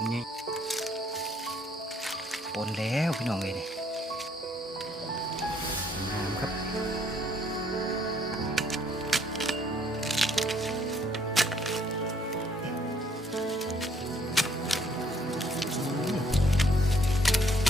ถุงนี้ปนแล้วพี่น้องเลยนี่งามครับ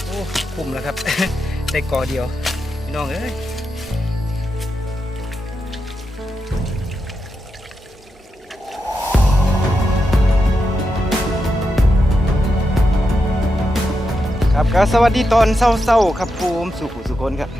โอ้คุ้มแล้วครับ ได้กอเดียว พี่น้องเอ้ย ครับก็สวัสดีตอนเศร้าๆครับภูมิสุขุสุคนครับ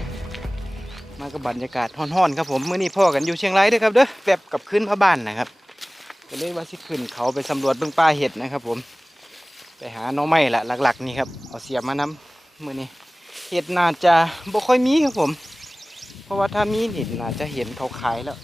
มากับบรรยากาศฮ้อนๆครับผมเมื่อนี้พ่อกันอยู่เชียงรายด้วยครับเด้อแบบกับขึ้นพระบ้านนะครับก็เลยว่าสิขึ้นเขาไปสำรวจเบื้องป่าเห็ดนะครับ ผม ไปหาน้องไม้ละหลัก ๆ นี่ครับเอาเสียบมานำเมื่อนี้เห็ดน่าจะบ่ค่อยมีครับผม เพราะว่าถ้ามีนี่น่าจะเห็นเขาขายแล้ว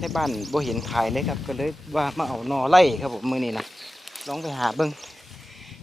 ในบ้านบ่เห็นขายเลยครับ ก็เลยว่ามาเอาหนอไล่ครับผมมื่อนี้นะลองไปหาเบิ่ง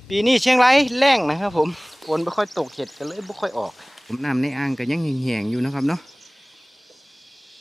ปีนี้เชียงรายแรงนะครับผม นไม่ค่อยตกเห็ดก็เลยไม่ค่อยออก ผมน้ำในอ่างก็ยังแห้งๆอยู่นะครับเนาะ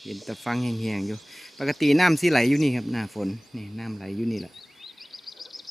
เห็นแต่ฟังแห้งๆอยู่ ปกติน้ำสิไหลอยู่นี่ครับหน้าฝนนี่น้ำไหลอยู่นี่แหละ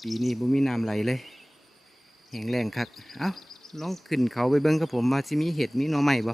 ปีนี้บ่มีน้ำไหลเลยแห้งแรงคักเอ้าลองขึ้นเขาไปเบิ้งครับผมมาสิมีเห็ดมีหน่อไม้บ่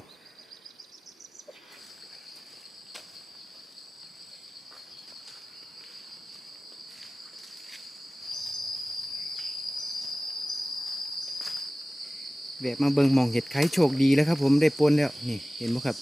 แบบมาเบิ้งมองเห็ดไข่โชคดีแล้วครับ ผมได้ปนแล้วนี่เห็นบ่ครับ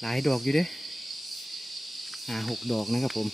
หลายดอกอยู่เด้หาหกดอกนะครับผม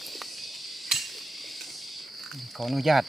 ขออนุญาต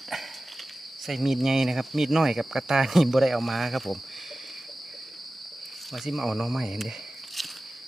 ใส่มีดใหญ่นะครับ มีดน้อยกับกระตานี่บ่ได้เอามาครับผมมาซิมาเอาน้องใหม่เห็นเด้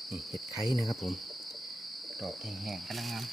นี่เห็ดไข่นะครับผม ดอกแห้งๆกำลังงาม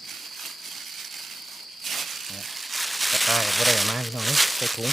กระตากับบ่ได้เอามาพี่น้องใส่ถุง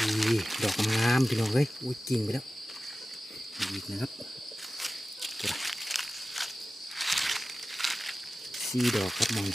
นี่ดอกงามพี่น้องเอ้ยอุ้ยกิ่งไปแล้วอีกนะครับสีดอกครับมอง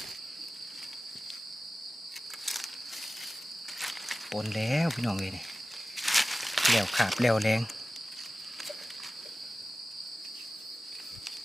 ปนแล้วพี่น้องเลยเนี่ยแล้วขาบแล้วแรง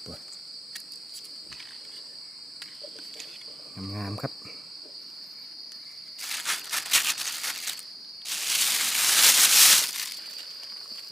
ปวงามครับ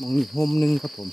มองอีกโฮมหนึงครับผม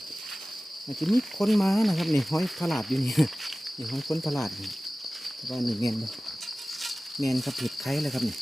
มันจะมีคนมานะครับนี่ห้อยตลาดอยู่นี่นี่ห้อยคนตลาดนี่ว่านี่เมนเมนกับเห็ดไข่เลยครับนี่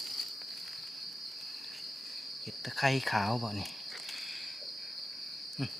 เห็ดตะไคร้ขาวบ่นี่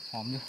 หอมอยู่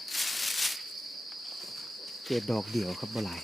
เกดดอกเดี่ยวครับบ่หลาย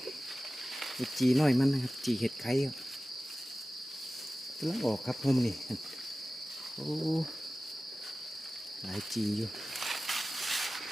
เห็ดจีน้อยมันนะครับ จีเห็ดไข่กำลังออกครับพวกมันนี่โอ้หลายจีอยู่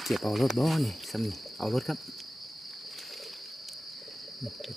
เก็บเอารถบ่อนี่สำนี่เอารถครับ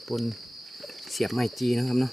ปนเสียบไม้จีนะครับเนาะ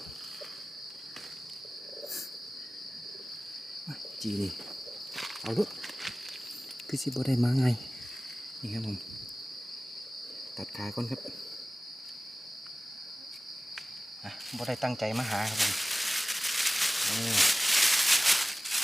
จีนี่ เอาลุคือสิบ่ได้มาไงนี่ครับผมตัดขาก่อนครับบ่ได้ตั้งใจมาหาครับผมนี่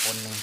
คนหนึ่ง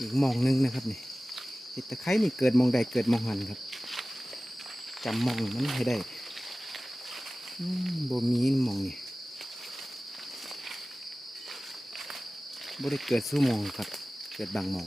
อีกมองนึงนะครับนี่ เห็ดตะไคร้นี่เกิดมองใดเกิดมองหันครับจำมองมันให้ได้บ่มีมองนี่บ่ได้เกิดสู้มองครับ เกิดบางมอง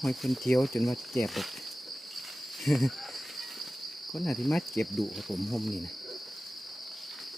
หอยคนเที่ยวจนว่าเจ็บแบบคนอาที่มาเจ็บดุครับผมห่มนี่นะ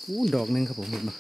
อู้ดอกหนึ่งครับผมเห็นบ่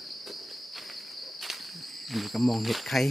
อันนี้ก็มองเห็ดไข่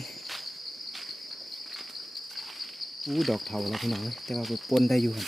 อู้ดอกเทาแล้วพี่น้องเอ้ยแต่ว่าไปปนได้อยู่ครับ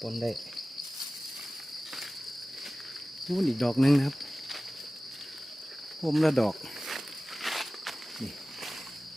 ปนได้นู่นอีกดอกหนึ่งนะครับผมละดอกนี่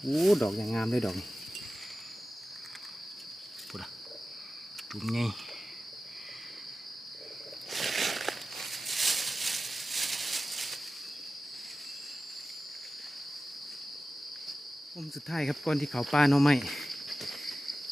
โอ้ดอกอย่างงามเลยดอกนี่ปุ๊ดอะถุงไง ผมสุดท้ายครับก่อนที่เขาป้าน้อไม้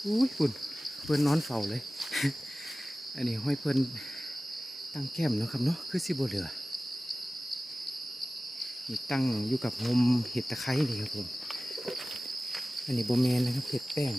อุ้ยฝุ่นเพื่อนนอนเฝ้าเลย อันนี้ห้อยเพิ่อนตั้งแคมเนาะครับเนาะคือสิบเหลือนี่ตั้งอยู่กับโฮมเห็ดตะไคร้นี่ครับผม อันนี้โบแมนนะครับเห็ดแป้ง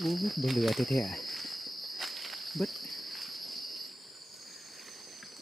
อู้บเหลือแท้เบิด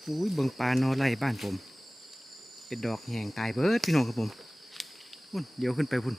อุ้ยเบิ่งปลานอไล่บ้านผม เป็นดอกแหงตายเบิดพี่น้องครับผมพุ่นเดี๋ยวขึ้นไปพุ่น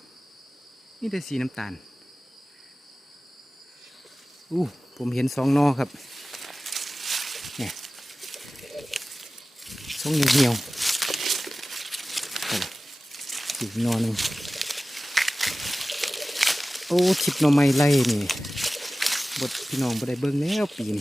นี่แต่สีน้ำตาลอู้ผมเห็นสองนอครับเนี่ยสองเหี่ยวๆอีกนอหนึ่งโอ้ชิดนอไม้ไล่นี่บดพี่น้องบ่ได้เบิ่งแล้วปีน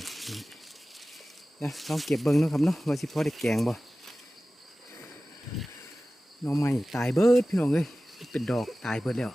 นะลองเก็บเบิ่งนะครับเนาะว่าสิพอได้แกงบ่ น่องไม้ตายเบิดพี่น้องเอ้ยเป็นดอกตายเบิดแล้ว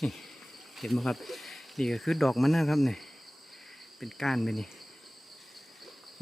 นี่เห็นไหมครับนี่ก็คือดอกมันนะครับเนี่ยเป็นก้านไปนี่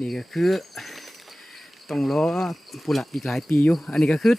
นี่ก็คือต้องรอปุระอีกหลายปีอยู่อันนี้ก็คือ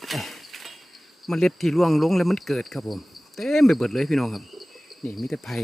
เมล็ดที่ร่วงลงแล้วมันเกิดครับผมเต็มไปเบิดเลยพี่น้องครับ นี่มิตรภัย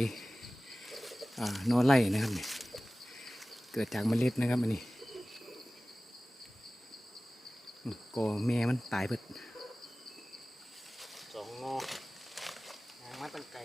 อ่านอไล่นะครับเนี่ยเกิดจากเมล็ดนะครับอันนี้กอแม่มันตายเบิดสองงอยางมาตั้งไกล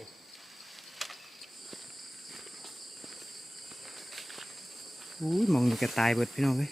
อุ้ยมองนี่ก็ตายเบิดพี่น้องเว้ย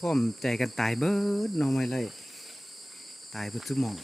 พร้อมใจกันตายเบิดน้องไม่ไล่ตายเบิดซุหมอง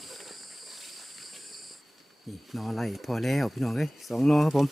นี่นอไล่พอแล้วพี่น้องเอ้ยสองนอครับผม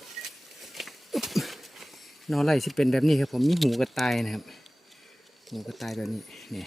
อึ๊บนอไล่ที่เป็นแบบนี้ครับผมนี่หูกระต่ายนะครับหูกระต่ายแบบนี้นี่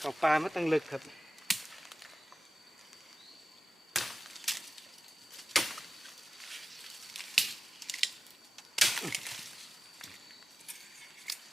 เอาปลามาตั้งลึกครับ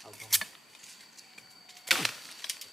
เอาบ้าง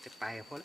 จะ ไปพ้น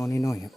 อนนิดหน่อยครับ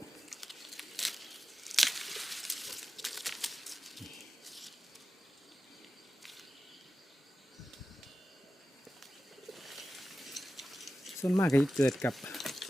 ส่วนมากก็จะเกิดกับ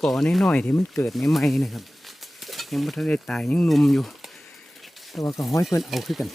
ก่อน้อยๆที่มันเกิดใหม่ๆนะครับ ยังไม่ทันได้ตายยังนุ่มอยู่ แต่ว่าก็ห้อยเพื่อนเอาขึ้นกัน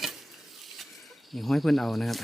นี่ห้อยเพื่อนเอานะครับ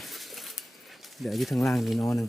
เดี๋ยวอยู่ทางล่างนี่นอหนึ่ง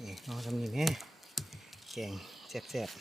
นี่นอทำนี่แม่แกงแซ่บๆ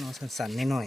นอนสันๆหน่อย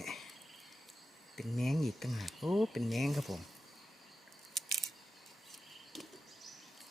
ๆเป็นแมงอีกตั้งหากโอ้เป็นแมงครับผม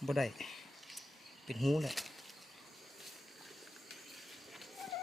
บ่ได้เป็นหูแหละ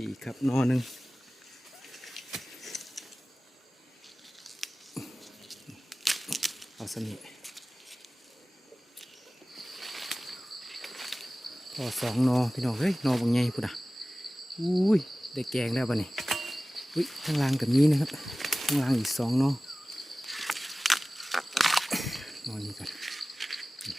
อีกครับนอหนึ่งเอาสนิทพอสองนอพี่น้องเฮ้ยนอบางไงพุ่นอะอุ้ยได้แกงแล้วปะนี่อุ้ยข้างล่างกับนี้นะครับข้างล่างอีกสองนอนอนนี่ก่อน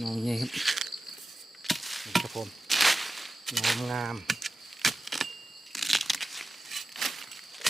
นอนไงครับครับผมงาม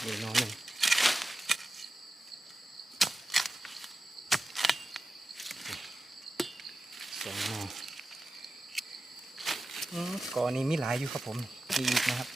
นี่นอนหนึ่งสองนออืมก่อนนี้มีหลายอยู่ครับผมมีอีกนะครับ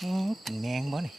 อืมเป็นแมงบ่นี่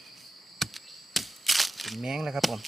เป็นแมงแล้วครับผม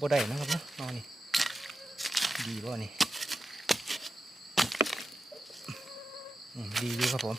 บ่ได้นะครับเนาะนอนนี่ดีบ่นี่อืมดีอยู่ครับผม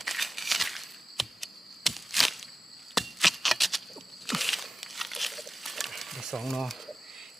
ได้ สองนอ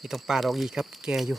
นี่ต้องปาดออกอีกครับ แกอยู่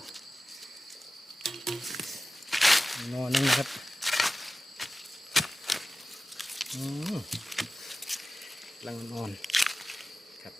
นอนนึงนะครับอืมลังนอนครับ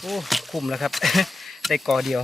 โอ้คุ้มแล้วครับ ได้กอเดียว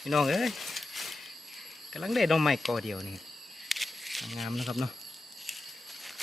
พี่น้องเอ้ยกำลังได้ดอกไม้กอเดียวนี่ งามนะครับเนาะ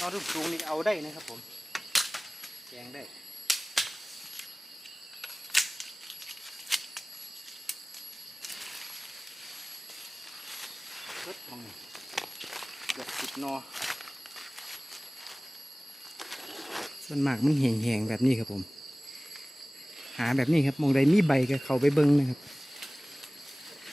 นอทุกสูงนี่เอาได้นะครับผมแกงได้เพิดมองนี่เกือบสิบนอส่วนมากมันแห้งๆแบบนี้ครับผม หาแบบนี้ครับมองใดมีใบก็เข้าไปเบิ้งนะครับ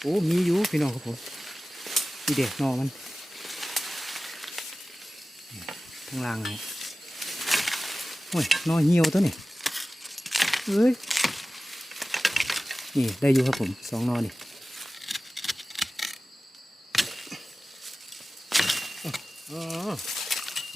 โอ้มีอยู่พี่น้องครับผม มีเด็กนอมันทางล่างนี่โอ้ยนอเหี่ยวตัวนี่เอ้ยนี่ได้อยู่ครับผมสองนอนี่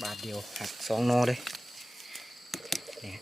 บาทเดียวหักสองนอเลยนี่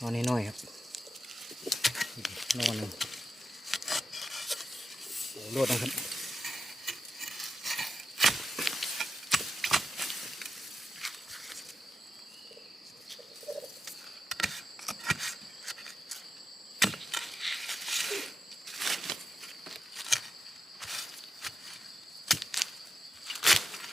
นอนน้อยๆครับนอนหนึ่งโอ้โลดนะครับ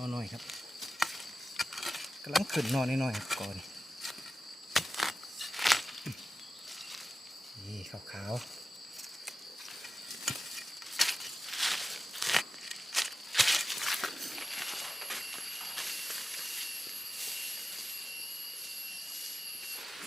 นอนหน่อยครับกำลังขึ้นนอนน้อยครับก่อนนี่ขาวๆ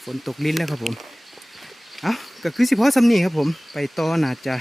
ฝนตกลิ้นแล้วครับผม เอ้าก็คือสิพอสำนีครับผม ไปต่อน่าจะ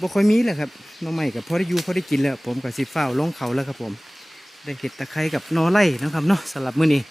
บ่ค่อยมีแหละครับ น้องใหม่กับพอได้อยู่พอได้กินแล้ว ผมกับสิฟ้าวลงเขาแล้วครับผม ได้เก็ดตะไคร้กับนอไล่นะครับเนาะสำหรับมื้อนี้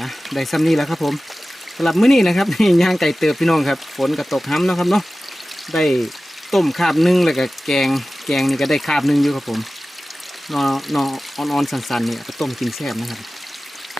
นะได้ซ้ำนี้แล้วครับผมสำหรับมื้อนี้นะครับนี่ย่างไก่เติบพี่น้องครับ ฝนก็ตกห้ำนะครับเนาะได้ต้มคาบหนึ่งแล้วก็แกงแกงนี่ก็ได้คาบหนึ่งอยู่ครับผมนอนออ่อนๆสันๆเนี่ยเอาไปต้มกินแซ่บนะครับ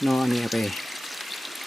นออันนี้เอาไป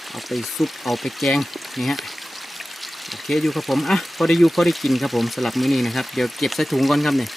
เอาไปซุปเอาไปแกงนี่ฮะโอเคอยู่ครับผมอะพอได้อยู่พอได้กินครับผมสำหรับมื้อนี้นะครับเดี๋ยวเก็บใส่ถุงก่อนครับเนี่ย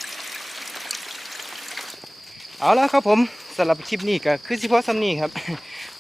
เอาแล้วครับผมสำหรับคลิปนี้ก็คือสิพอซ้ำนี้ครับ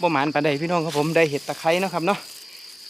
บ่หมานปานใดพี่น้องครับผมได้เห็ดตะไคร้นะครับเนาะ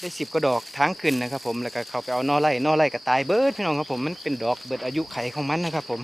ได้สิบกระดอกทั้งขึ้นนะครับผมแล้วก็เขาไปเอานอไล่นอไล่ก็ตายเบิดพี่น้องครับผมมันเป็นดอกเบิดอายุไขของมันนะครับผม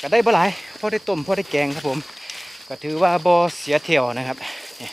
ก็ได้บ่หลายพอได้ต้มพอได้แกงครับผม ก็ถือว่าบ่เสียเที่ยวนะครับเนี่ย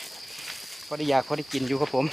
พอได้อยากพอได้กินอยู่ครับผม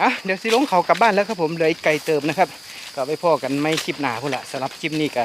อะเดี๋ยวสิลงเขากลับบ้านแล้วครับผมเหลยไก่เติมนะครับก็ไปพ่อกันไม่คลิปหนาพุ่นละสำหรับคลิปนี้ก็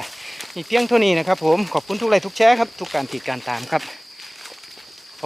มีเพียงเท่านี้นะครับผมขอบคุณทุกไลค์ทุกแชร์ครับทุกการติดการตามครับ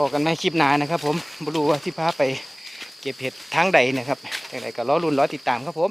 พอกันไม่คลิปหนานะครับ ผมบรู้ว่าที่พาไปเก็บเห็ดทางใดนะครับทางใดก็รอรุ่นรอติดตามครับผม